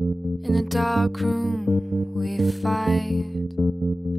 In a dark room, we fight.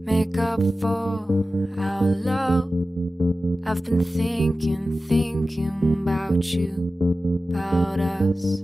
Make up for our love. I've been thinking, thinking about you, about us.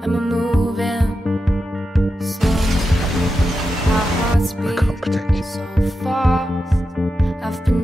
We're moving slow. Our hearts beat so fast. I've been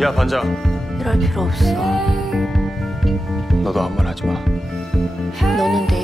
야 반장 이럴 필요 없어. 너도 아무 말 하지 마 너는 내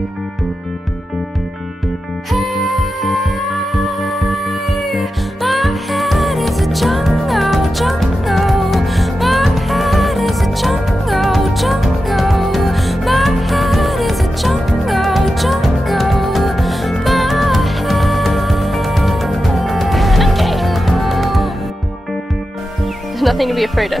nothing to be afraid of.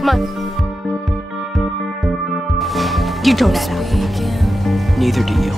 Come on. You don't add up. Neither do you.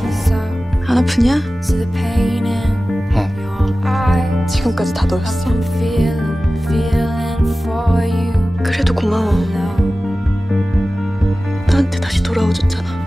안 아프냐? To the pain in your eyes. 지금까지 다 너였어. I'm feeling, feeling for you. 그래도 고마워. now. 나한테 다시 돌아와줬잖아.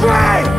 free!